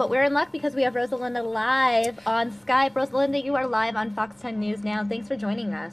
But we're in luck because we have Rosalinda live on Skype. Rosalinda, you are live on Fox 10 News now. Thanks for joining us.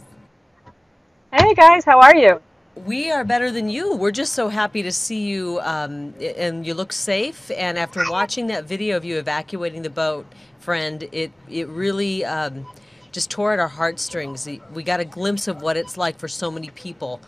Hey guys, how are you? We are better than you. We're just so happy to see you, um, and you look safe. And after watching that video of you evacuating the boat, friend, it it really um, just tore at our heartstrings. We got a glimpse of what it's like for so many people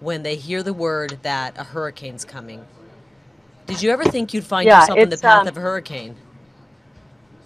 when they hear the word that a hurricane's coming. Did you ever think you'd find Yeah, yourself in the path um, of a hurricane?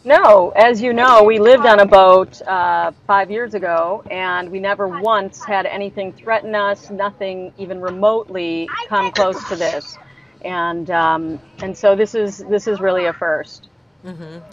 No, as you know, we lived on a boat uh, five years ago, and we never once had anything threaten us. Nothing even remotely come close to this, and um, and so this is this is really a first.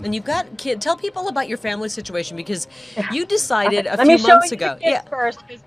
And you've got kid. Tell people about your family situation because you decided a Let me few show months you ago. the kids Yeah. first. 'cause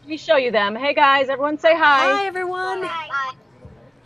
Let me show you them. Hey guys, everyone say hi. Hi everyone.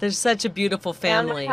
There's such a beautiful family.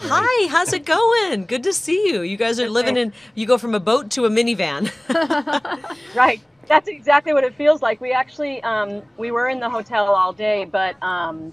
Hi, how's it going? Good to see you. You guys are living in. You go from a boat to a minivan. Right. That's exactly what it feels like. We actually um, we were in the hotel all day, but um,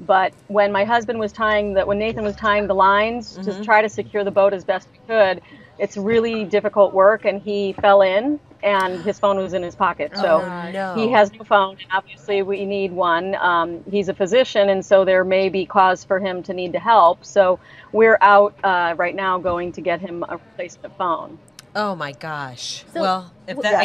but when my husband was tying the when Nathan was tying the lines Mm-hmm. to try to secure the boat as best we could, it's really difficult work, and he fell in, and his phone was in his pocket. So Oh, no. he has no phone. and Obviously, we need one. Um, he's a physician, and so there may be cause for him to need to help. So we're out uh, right now going to get him a replacement phone. oh my gosh. So- well, if that, Yeah, I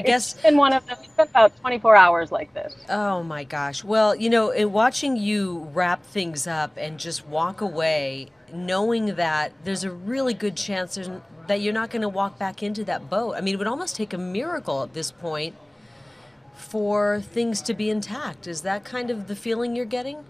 guess. it's been one of them. It's been about 24 hours like this. Oh my gosh. Well, you know, in watching you wrap things up and just walk away, knowing that there's a really good chance there's, that you're not going to walk back into that boat. I mean, it would almost take a miracle at this point for things to be intact. Is that kind of the feeling you're getting?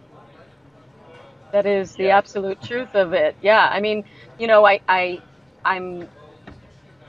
That is the absolute truth of it. Yeah, I mean, you know, I, I, I'm.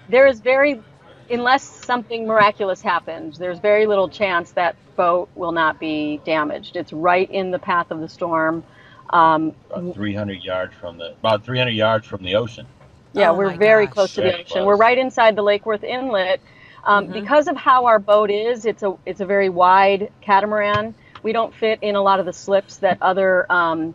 There is very, unless something miraculous happens, there's very little chance that boat will not be damaged. It's right in the path of the storm. Um, about 300 yards from the about 300 yards from the ocean. Yeah, Oh we're very gosh. close to the ocean. close. We're right inside the Lake Worth Inlet. Um, Mm-hmm. Because of how our boat is, it's a it's a very wide catamaran. We don't fit in a lot of the slips that other um,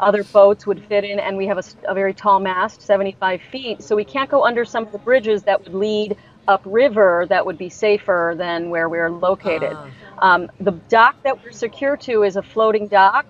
other boats would fit in, and we have a very tall mast, 75 feet, so we can't go under some of the bridges that would lead upriver that would be safer than where we're located. Ah. Um, the dock that we're secure to is a floating dock.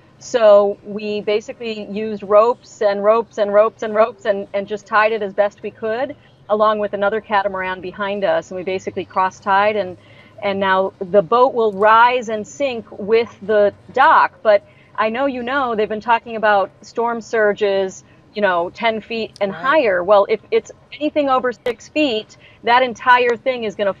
So we basically used ropes and ropes and ropes and ropes and, and just tied it as best we could, along with another catamaran behind us. And we basically cross tied and and now the boat will rise and sink with the dock. But I know you know they've been talking about storm surges, you know, 10 feet and Right. higher. Well, if it's anything over six feet, that entire thing is going to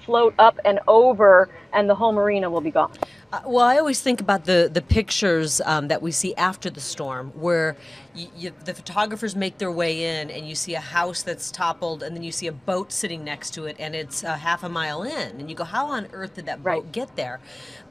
float up and over, and the whole marina will be gone. Uh, well, I always think about the the pictures um, that we see after the storm, where y y the photographers make their way in, and you see a house that's toppled, and then you see a boat sitting next to it, and it's uh, half a mile in, and you go, "How on earth did that boat Right. get there?"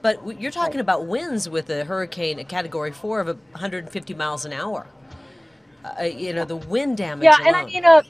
But you're talking about winds with a hurricane, a Category Four of 150 miles an hour. Uh, you know, the wind damage. Yeah, and I mean a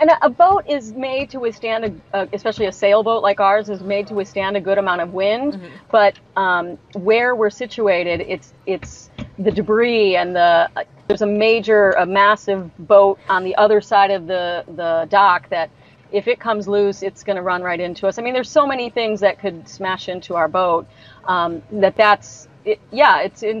and a, boat is made to withstand a, especially a sailboat like ours is made to withstand a good amount of wind. Mm-hmm. But um, where we're situated, it's it's the debris and the there's a major, a massive boat on the other side of the the dock that. If it comes loose, it's going to run right into us. I mean, there's so many things that could smash into our boat um, that that's it, yeah, it's in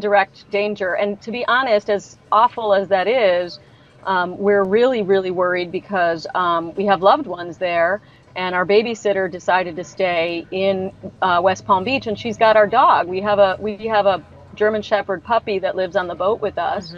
direct danger. And to be honest, as awful as that is, um, we're really, really worried because um, we have loved ones there, and our babysitter decided to stay in uh, West Palm Beach, and she's got our dog. We have a we have a German Shepherd puppy that lives on the boat with us,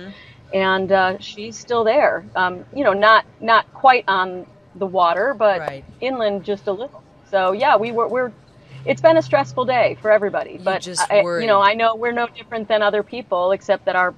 and uh, she's still there. Um, you know, not not quite on the water, but Right. inland just a little. So yeah, we were we're. It's been a stressful day for everybody, but just I, you know, I know we're no different than other people, except that our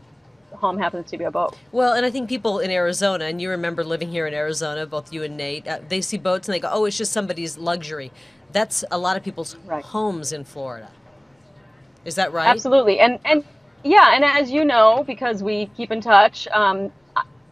home happens to be a boat. Well, and I think people in Arizona, and you remember living here in Arizona, both you and Nate, uh, they see boats and they go, "Oh, it's just somebody's luxury." That's a lot of people's Right. homes in Florida. Is that right? Absolutely, and and yeah, and as you know, because we keep in touch, um,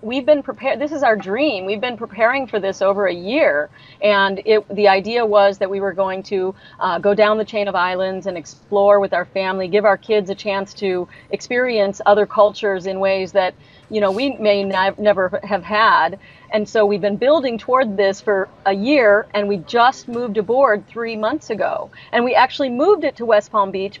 we've been prepared. This is our dream. We've been preparing for this over a year, and it the idea was that we were going to uh, go down the chain of islands and explore with our family, give our kids a chance to experience other cultures in ways that you know we may nev- never have had And so we've been building toward this for a year, and we just moved aboard three months ago. And we actually moved it to West Palm Beach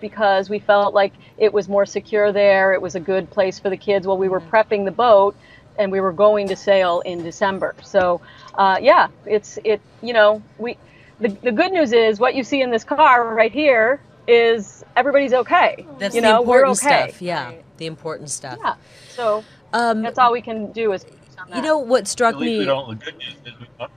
because we felt like it was more secure there. It was a good place for the kids while we were prepping the boat, and we were going to sail in December. So, uh, yeah, it's it. You know, we. The, the good news is what you see in this car right here is everybody's okay. That's you the know, we're important okay. stuff. Yeah, the important stuff. Yeah. So Um, that's all we can do is. focus you know what struck At least we me? don't. The good news is we don't.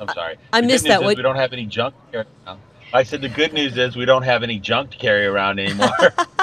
I'm sorry. I The missed that. news What- We don't have any junk to carry. I said the good news is we don't have any junk to carry around anymore.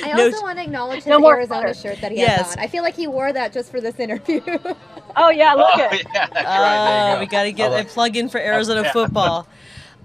I No, also want to acknowledge his No Arizona clutter. shirt that he Yes. has on. I feel like he wore that just for this interview. Oh yeah, look oh, at. yeah, right. There Oh, go. we got to get a plug in for Arizona Yeah. football.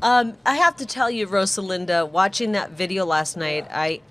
Um, I have to tell you, Rosalinda, watching that video last night, I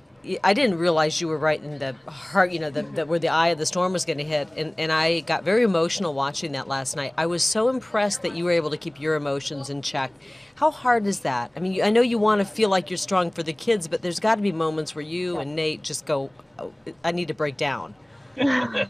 I didn't realize you were right in the heart, you know, the, the, where the eye of the storm was going to hit, and and I got very emotional watching that last night. I was so impressed that you were able to keep your emotions in check. How hard is that? I mean, you- I know you want to feel like you're strong for the kids, but there's got to be moments where you and Nate just go, oh, "I need to break down."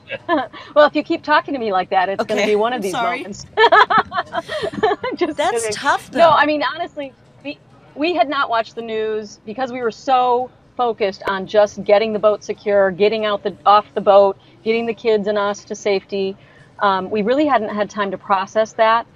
Well, if you keep talking to me like that, it's going to be one of I'm these sorry. moments. Just That's kidding. tough, though. No. I mean honestly, we we had not watched the news because we were so focused on just getting the boat secure, getting out the off the boat, getting the kids and us to safety. Um, we really hadn't had time to process that.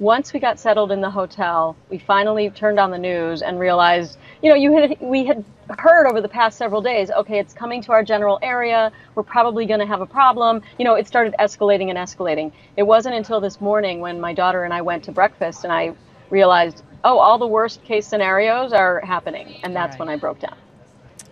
Once we got settled in the hotel, we finally turned on the news and realized, you know, you had we had heard over the past several days, okay, it's coming to our general area. We're probably going to have a problem. You know, it started escalating and escalating. It wasn't until this morning when my daughter and I went to breakfast and I realized, oh, all the worst case scenarios are happening, and that's when I broke down.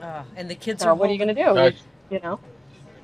Oh, and the kids So are. what are you going to do? Gosh. You know.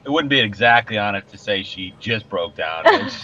it wouldn't be exactly honest to say she just broke down.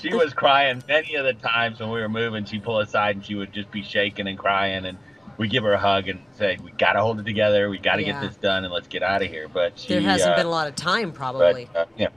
She was crying many of the times when we were moving. She'd pull aside and she would just be shaking and crying, and we'd give her a hug and say, "We got to hold it together. We got to Yeah. get this done, and let's get out of here." But she, There hasn't uh, been a lot of time, probably. But, uh, yeah.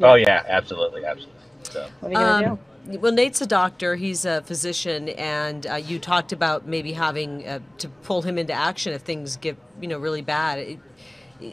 Oh yeah, absolutely, absolutely. So What are you going to Um, well, Nate's a doctor. He's a physician, and uh, you talked about maybe having uh, to pull him into action if things get you know really bad. It,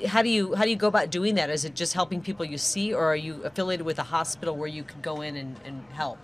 how do you how do you go about doing that? Is it just helping people you see, or are you affiliated with a hospital where you could go in and, and help?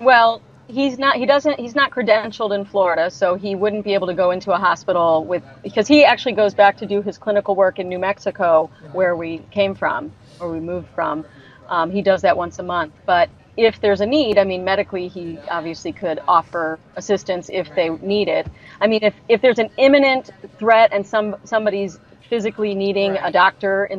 Well, he's not. He doesn't. He's not credentialed in Florida, so he wouldn't be able to go into a hospital with because he actually goes back to do his clinical work in New Mexico, where we came from, where we moved from. Um, he does that once a month, but if there's a need, I mean, medically, he obviously could offer assistance if they need it. I mean, if, if there's an imminent threat and some somebody's physically needing a doctor in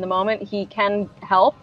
the moment, he can help.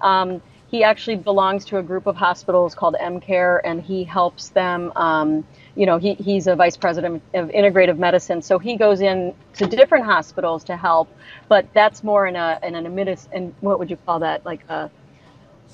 Um, he actually belongs to a group of hospitals called MCare, and he helps them. Um, you know, he, he's a vice president of integrative medicine, so he goes in to different hospitals to help. But that's more in a in an adminis- and what would you call that? Like a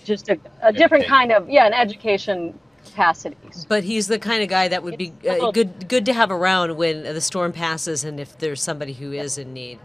just a, a different kind of yeah, an education capacity. But he's the kind of guy that would be uh, good good to have around when the storm passes and if there's somebody who is in need.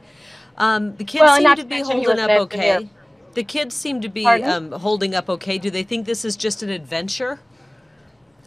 Um, the kids Well, seem to to be mention holding up okay. engineer. The kids seem to be um, holding up okay. Do they think this is just an adventure?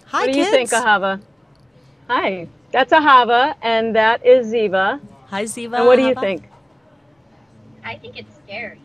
Hi, what do kids. you think, Ahava? Hi, that's Ahava, and that is Ziva. Hi, Ziva. And what do you think? I think it's scary.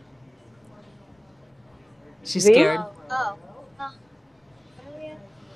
She's Z? scared. Oh. oh.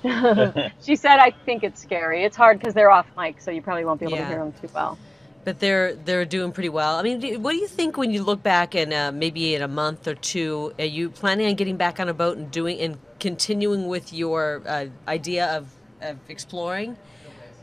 she said, "I think it's scary. It's hard because they're off mic, so you probably won't be able Yeah. to hear them too well." But they're they're doing pretty well. I mean, do, what do you think when you look back and uh, maybe in a month or two, are you planning on getting back on a boat and doing and continuing with your uh, idea of, of exploring,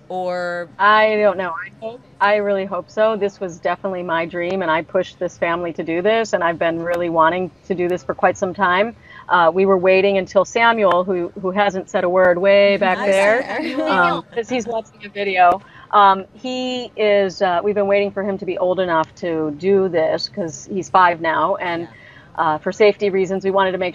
or I don't know. I hope. I really hope so. This was definitely my dream, and I pushed this family to do this, and I've been really wanting to do this for quite some time. Uh, we were waiting until Samuel, who who hasn't said a word way back there, because he's watching a video. Um, he is. Uh, we've been waiting for him to be old enough to do this because he's five now, and uh, for safety reasons, we wanted to make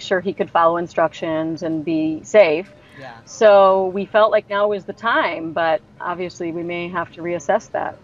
sure he could follow instructions and be safe. Yeah? So we felt like now was the time, but obviously we may have to reassess that,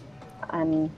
and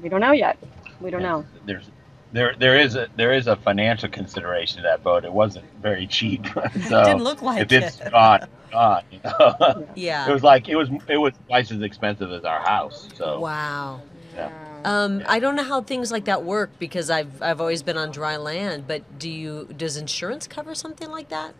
we don't know yet. We don't know. There's there there is a there is a financial consideration to that boat. It wasn't very cheap. so didn't look like if it's it. gone, gone. You know? Yeah. it was like it was it was twice as expensive as our house. So Wow. yeah. Um, I don't know how things like that work because I've I've always been on dry land. But do you does insurance cover something like that?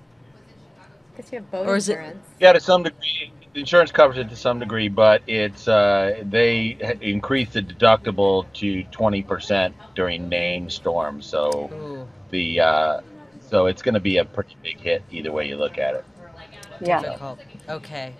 Because you have boat Or is it- Yeah, to some degree, insurance covers it to some degree, but it's uh, they ha- increased the deductible to twenty percent during named storms. So Ooh, the uh, so it's going to be a pretty big hit either way you look at it. Yeah. difficult. Okay.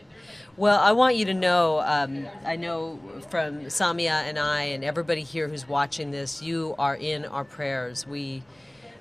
Well, I want you to know, um, I know from Samia and I and everybody here who's watching this, you are in our prayers. We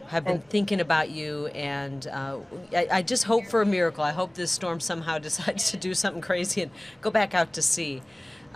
have been thinking about you, and uh, I, I just hope for a miracle. I hope this storm somehow decides to do something crazy and go back out to sea.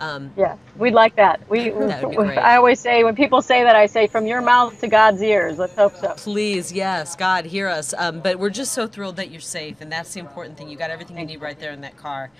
Um, Yeah, we'd like that. We, That. I always say when people say that, I say from your mouth to God's ears. Let's hope so. Please, yes, God, hear us. Um, but we're just so thrilled that you're safe, and that's the important thing. You got everything you need right there in that car.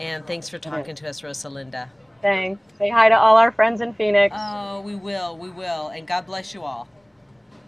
And thanks for talking to us, Rosalinda. Thanks. Say hi to all our friends in Phoenix. Oh, we will, we will. And God bless you all.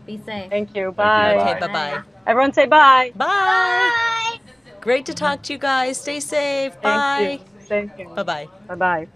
Be safe. Thank you. you. Bye. Okay, Bye. bye bye. Everyone say bye. Bye. Bye. Great to talk to you guys. Stay safe. Thank Bye. you. Thank you. Bye bye. Bye bye.